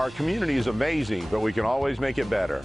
Our community is amazing, but we can always make it better.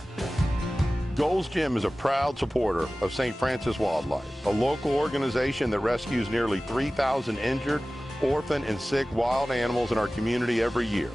Gold's Gym is a proud supporter of St. Francis Wildlife, a local organization that rescues nearly 3,000 injured, orphan, and sick wild animals in our community every year.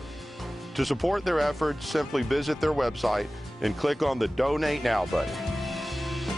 To support their efforts, simply visit their website and click on the Donate Now button.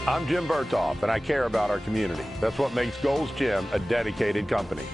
I'm Jim Bertoff, and I care about our community. That's what makes Gold's Gym a dedicated company.